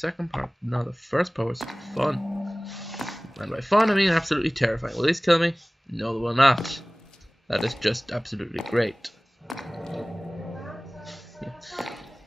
second part, Now the first part was fun. And by fun, I mean absolutely terrifying. Will these kill me? No, they will not. That is just absolutely great.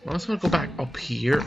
I'm just gonna go back up here.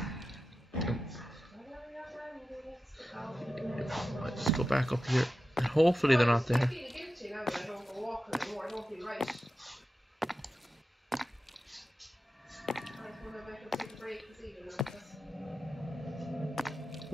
Just go back up here, and hopefully they're not there.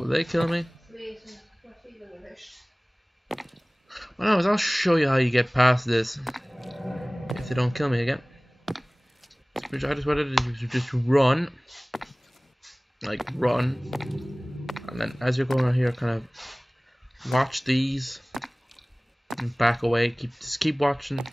Will they kill me? Well, I'll show you how you get past this. If they don't kill me again. Which I just wanted to just run. Like, run. And then as you're going around here, kind of watch these. And back away. Keep Just keep watching.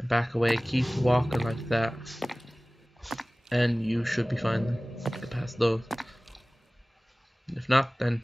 And back away. Keep walking like that. And you should be fine. Get past those. If not, then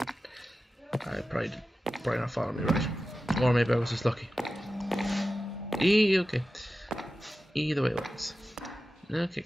I probably probably not following me right. Or maybe I was just lucky. E okay. Either way it works. Okay.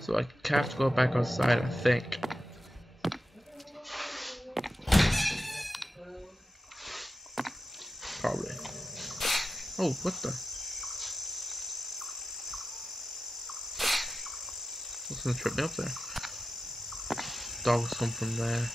So I have to go back outside, I think. Probably. Oh, what the? What's gonna trip me up there? Dogs come from there.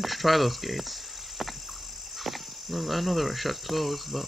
Let's try those gates. I know they were shut closed, but...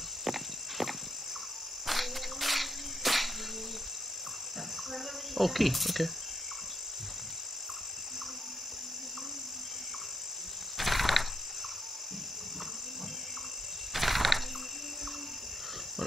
Oh, key, okay.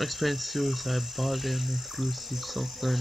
Unexplained suicide, body and exclusive something.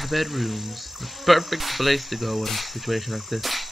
the bedrooms. The perfect place to go in a situation like this.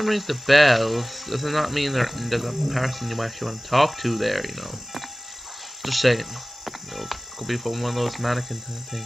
Someone rings the bell does not mean there's a person you actually want to talk to there, you know. Just saying. You know, could be from one of those mannequin of things.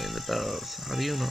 Ring the bells. How do you know?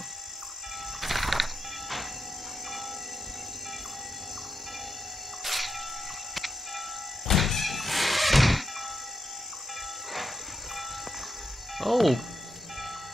Oh,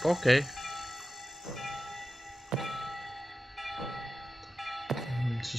okay.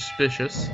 Suspicious.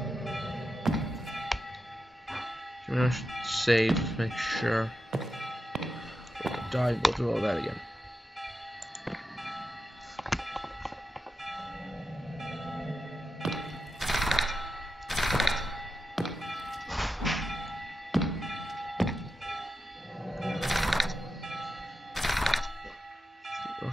I should save to make sure. Die and go through all that again.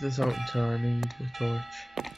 this out until I need the torch.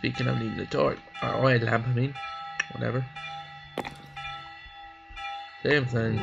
Speaking of needing the torch, or oh, oil lamp, I mean, whatever. Same thing.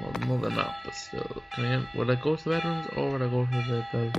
Well, another map, but still. Can I, would I go to the bedrooms or would I go to the bell,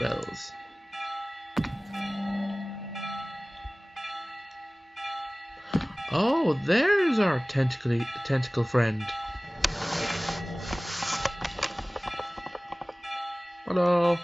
bells? Oh, there's our tentacly tentacle friend. Hello.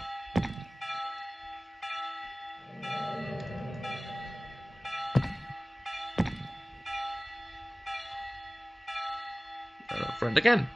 Friend again.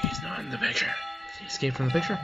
He's not in the picture. He escaped from the picture.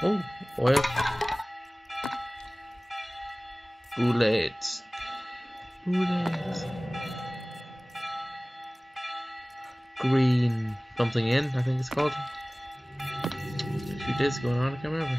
Oh, oil. Bullets. Bullets. Green something in, I think it's called. A few days going on, I can't remember.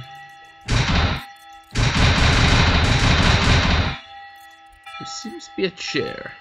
There seems to be a chair.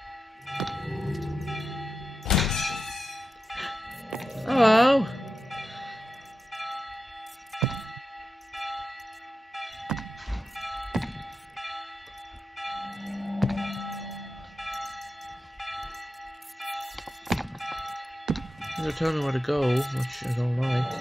They're telling me where to go, which I don't like.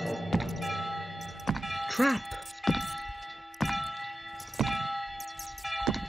Trap!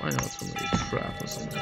Why not? it's gonna be a trap or something.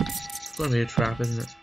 It's gonna be a trap, isn't it?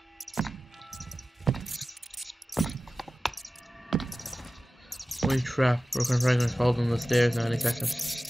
We trap. Broken fragments falls on the stairs now any second.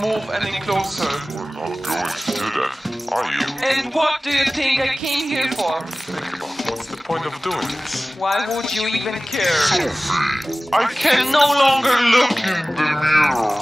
Move any closer. We're not going to do that, are you? And what do you think I came here for? Think about what's the point of doing this? Why would you even care? Sophie, I can no longer look. in the mirror.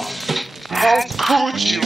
How could you?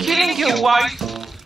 Killing your wife,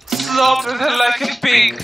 slaughtered her like a pig.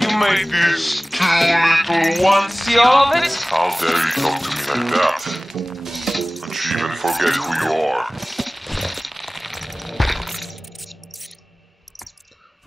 You made this too little Want see all of it? How dare you talk to me like that? Don't you even forget who you are?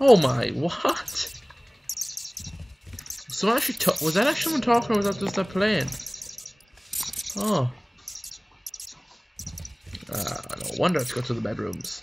Oh my, what? Someone actually was that actually someone talking or was that just a plane? Oh. Uh, no wonder let's got to the bedrooms.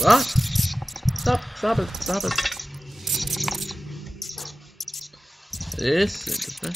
What? Stop, stop it, stop it. This is interesting.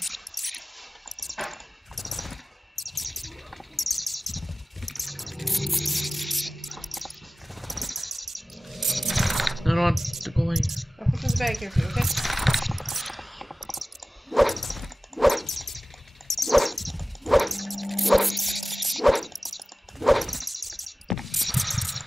I don't want to go away. I'll put it bag here for you, okay?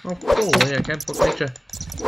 Oh, away, I can't put picture. Go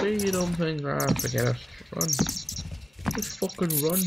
away, you dumb thing. Ah, forget it. Run. Just fucking run.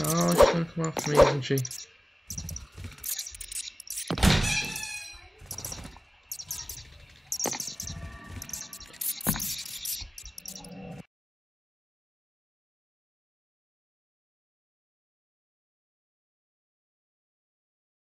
Oh, she's gonna come after me, isn't she?